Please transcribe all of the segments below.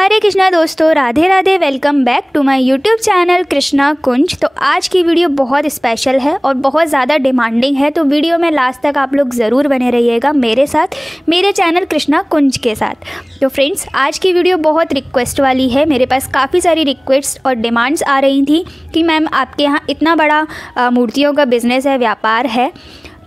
हरे कृष्णा दोस्तों, Radhe Radhe welcome back to my YouTube channel Krishna Kunj. तो आज की वीडियो बहुत स्पेशल है और बहुत ज़्यादा डिमांडिंग है तो वीडियो में लास्ट तक आप लोग ज़रूर बने रहिएगा मेरे साथ, मेरे चैनल कृष्णा कुंज के साथ। तो फ्रेंड्स आज की वीडियो बहुत रिक्वेस्ट वाली है। मेरे पास काफ़ी सारी रिक्वेस्ट और डिमांड्स आ रही थी कि मैम आपके यहाँ इतना बड़ा मूर्तियों का बिज़नेस है, व्यापार है।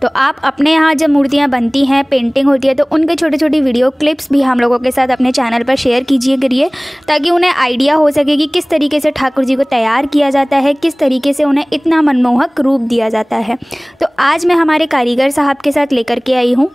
तो आप अपने यहाँ जब मूर्तियाँ बनती हैं पेंटिंग होती है तो उनके छोटे छोटी वीडियो क्लिप्स भी हम लोगों के साथ अपने चैनल पर शेयर कीजिए करिए, ताकि उन्हें आइडिया हो सके कि किस तरीके से ठाकुर जी को तैयार किया जाता है, किस तरीके से उन्हें इतना मनमोहक रूप दिया जाता है। तो आज मैं हमारे कारीगर साहब के साथ लेकर के आई हूँ।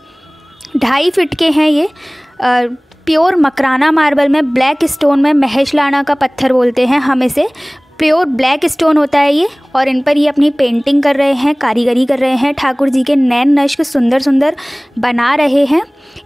ढाई फिट के हैं ये प्योर मकराना मार्बल में, ब्लैक स्टोन में महेश लाना का पत्थर बोलते हैं हम इसे। प्योर ब्लैक स्टोन होता है ये, और इन पर ये अपनी पेंटिंग कर रहे हैं, कारीगरी कर रहे हैं, ठाकुर जी के नैन नश्क सुंदर सुंदर बना रहे हैं।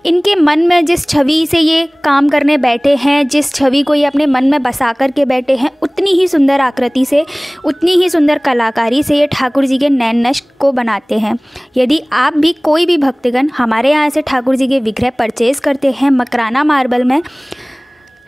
इनके मन में जिस छवि से ये काम करने बैठे हैं, जिस छवि को ये अपने मन में बसा कर के बैठे हैं, उतनी ही सुंदर आकृति से, उतनी ही सुंदर कलाकारी से ये ठाकुर जी के नैन नश्क को बनाते हैं। यदि आप भी कोई भी भक्तगण हमारे यहाँ से ठाकुर जी के विग्रह परचेज़ करते हैं, मकराना मार्बल में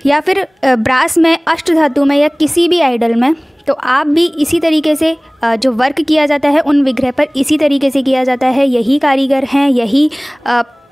या फिर ब्रास में अष्ट धातु में या किसी भी आइडल में तो आप भी इसी तरीके से जो वर्क किया जाता है उन विग्रह पर इसी तरीके से किया जाता है। यही कारीगर हैं, यही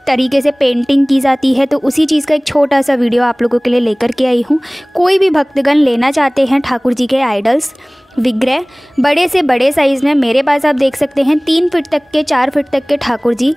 तरीके से पेंटिंग की जाती है। तो उसी चीज़ का एक छोटा सा वीडियो आप लोगों के लिए लेकर के आई हूँ। कोई भी भक्तगण लेना चाहते हैं ठाकुर जी के आइडल्स, विग्रह, बड़े से बड़े साइज़ में, मेरे पास आप देख सकते हैं, तीन फिट तक के, चार फिट तक के ठाकुर जी।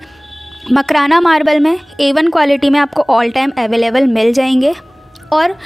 मकराना मार्बल में एवन क्वालिटी में आपको ऑल टाइम अवेलेबल मिल जाएँगे। और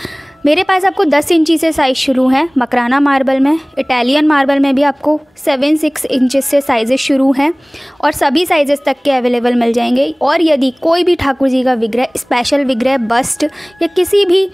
मेरे पास आपको 10 इंची से साइज़ शुरू है। मकराना मार्बल में इटालियन मार्बल में भी आपको सेवन सिक्स इंचज़ से साइज़ शुरू हैं और सभी साइज़ तक के अवेलेबल मिल जाएँगे। और यदि कोई भी ठाकुर जी का विग्रह स्पेशल विग्रह बस्ट या किसी भी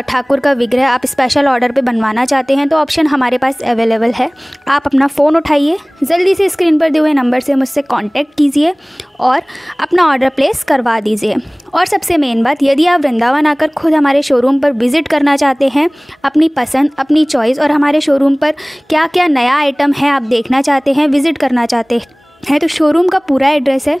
ठाकुर का विग्रह आप स्पेशल ऑर्डर पे बनवाना चाहते हैं तो ऑप्शन हमारे पास अवेलेबल है। आप अपना फ़ोन उठाइए, जल्दी से स्क्रीन पर दिए हुए नंबर से मुझसे कांटेक्ट कीजिए और अपना ऑर्डर प्लेस करवा दीजिए। और सबसे मेन बात, यदि आप वृंदावन आकर खुद हमारे शोरूम पर विज़िट करना चाहते हैं, अपनी पसंद, अपनी चॉइस और हमारे शोरूम पर क्या क्या नया आइटम है आप देखना चाहते हैं विज़िट करना चाहते हैं तो शोरूम का पूरा एड्रेस है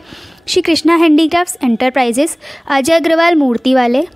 श्री कृष्णा हैंडीक्राफ्ट्स एंटरप्राइजेस अजय अग्रवाल मूर्ति वाले।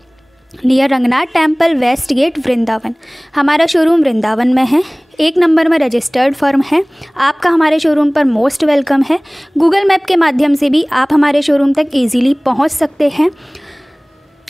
Near Ranganath temple west gate, Vrindavan. हमारा शोरूम वृंदावन में है। एक नंबर में रजिस्टर्ड फर्म है। आपका हमारे शोरूम पर मोस्ट वेलकम है। गूगल मैप के माध्यम से भी आप हमारे शोरूम तक इजीली पहुँच सकते हैं।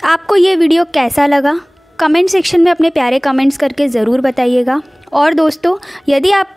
आपको ये वीडियो कैसा लगा? कमेंट सेक्शन में अपने प्यारे कमेंट्स करके ज़रूर बताइएगा। और दोस्तों, यदि आप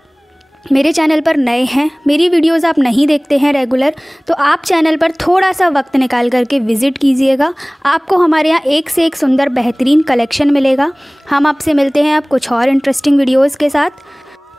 मेरे चैनल पर नए हैं, मेरी वीडियोस आप नहीं देखते हैं रेगुलर तो आप चैनल पर थोड़ा सा वक्त निकाल करके विज़िट कीजिएगा। आपको हमारे यहाँ एक से एक सुंदर बेहतरीन कलेक्शन मिलेगा। हम आपसे मिलते हैं आप कुछ और इंटरेस्टिंग वीडियोस के साथ।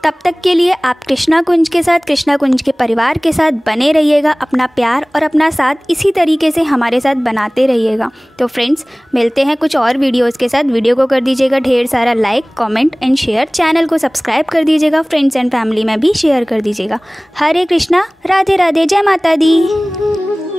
तब तक के लिए आप कृष्णा कुंज के साथ, कृष्णा कुंज के परिवार के साथ बने रहिएगा, अपना प्यार और अपना साथ इसी तरीके से हमारे साथ बनाते रहिएगा। तो फ्रेंड्स मिलते हैं कुछ और वीडियोस के साथ। वीडियो को कर दीजिएगा ढेर सारा like comment and share channel को सब्सक्राइब कर दीजिएगा। फ्रेंड्स एंड फैमिली में भी शेयर कर दीजिएगा। हरे कृष्णा, राधे राधे, जय माता दी।